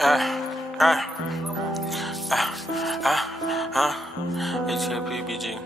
Uh, uh, uh, uh, HKPBG,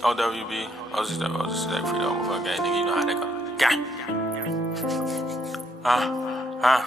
OWB, OZW, OZW, Freedom, motherfucker, gang, nigga, you know how that go. Gang. Uh, uh,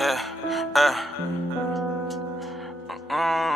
yeah, uh, mm.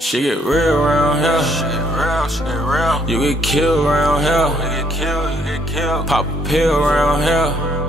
Shit get real around here. Shit get real, shit get real. You get killed around here. You get killed, you get killed. Pop a pill around here.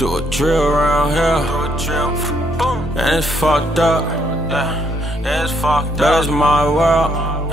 Do a drill around here. Do a drill. Boom. And it's fucked up. Yeah, it's fucked up. But it's my world.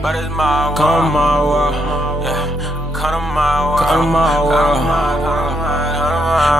But it's my world. Come my world. Yeah, come to my world. Come to my world.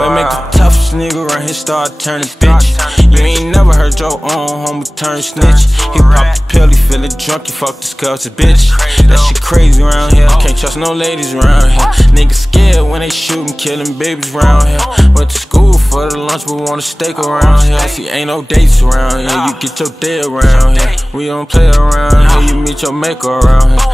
We make the toughest nigga around here start turning bitch. You ain't never heard your own homie turn snitch. He popped the pill, he feelin' drunk, he fucked his cousin bitch. That shit crazy around here. Can't trust no ladies around here. Niggas scared when they shootin', killin' babies around here. Went to school for the lunch, but wanna steak around here. See, ain't no dates around here. You get your day around here. We don't play around here. You meet your maker around here.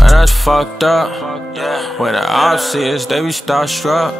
And that's fucked up. When the ops see us, they be starstruck.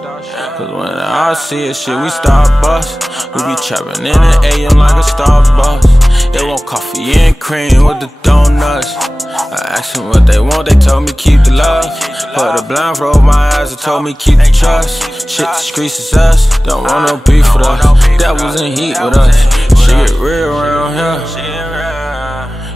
Cause when the ops see us, shit, we start bust. We be trappin' in the AM like a Starbucks. They want coffee and cream with the donuts. I asked them what they want, they told me keep the love. Put a blindfold over my eyes, they told me keep the trust. Shit, the streets is us, don't want no beef with us. Devils in heat with us. Shit get real around here.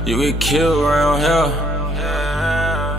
You get killed around here.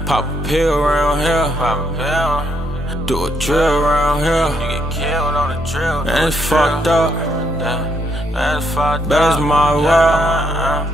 Pop a pill around here. Pop a pill. Do a drill around here. You get killed on a drill. And it's fucked up. That's fucked up. That's my world.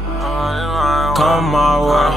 Come my way.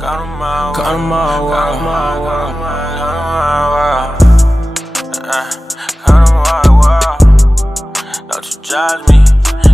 Come my way. Come my way. Uh, come my way. Come my way. Don't you judge me.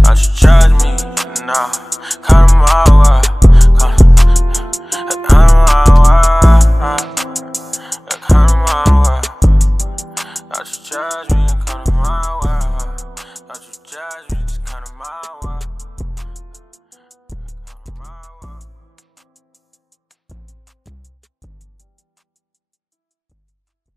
Don't you judge me. No. Come my way.